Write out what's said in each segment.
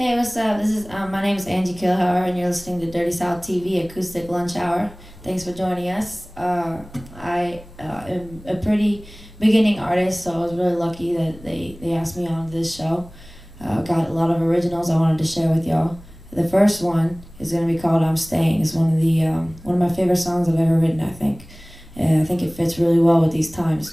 Hey, what's up? This is um, my name is Angie Keilhauer, and you're listening to Dirty South TV Acoustic Lunch Hour. Thanks for joining us. Uh, I uh, am a pretty beginning artist, so I was really lucky that they, they asked me on this show. Uh, got a lot of originals I wanted to share with y'all. The first one is going to be called "I'm Staying." It's one of the um, one of my favorite songs I've ever written. I think, and I think it fits really well with these times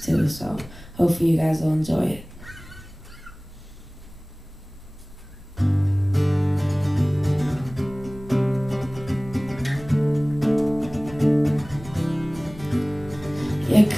too. So hopefully you guys will enjoy it.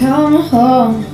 Come home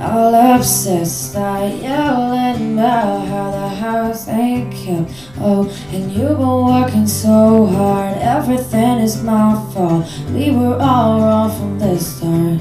all obsessed, start yelling about how the house ain't kept. Oh, and you've been working so hard, everything is my fault. We were all wrong from the start.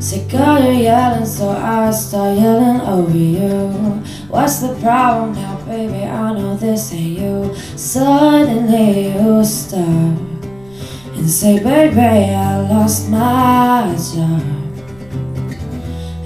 Sick of you yelling, so I start yelling over you. What's the problem now, baby? I know this ain't you. Suddenly you stop and say, baby, I lost my job.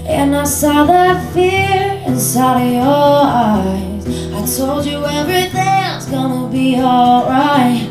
And I saw that fear inside of your eyes. I told you everything's gonna be alright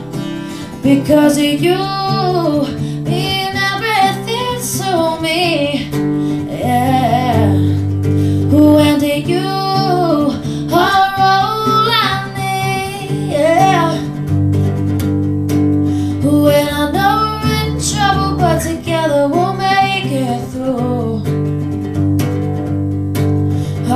because of you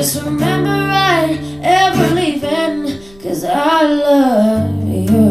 just remember right ever leaving, cause I love you.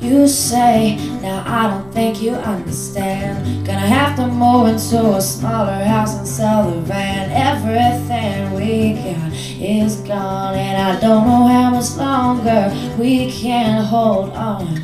You say, now I don't think you understand. Gonna have to move into a smaller house and sell the van. Everything we got is gone, and I don't know how much longer we can hold on.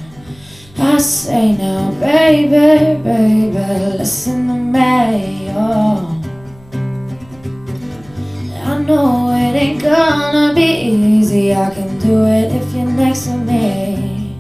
I say now, baby, baby, listen to me, oh. Next to me.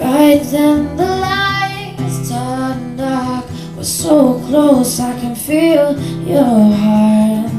Right then the lights turn dark, we're so close, I can feel your heart.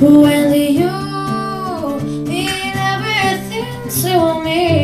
When you mean everything to me?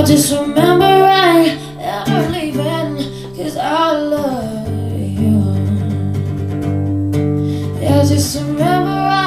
Oh, just remember I am leaving, cause I love you. Yeah, just remember.